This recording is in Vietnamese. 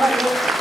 Vâng All the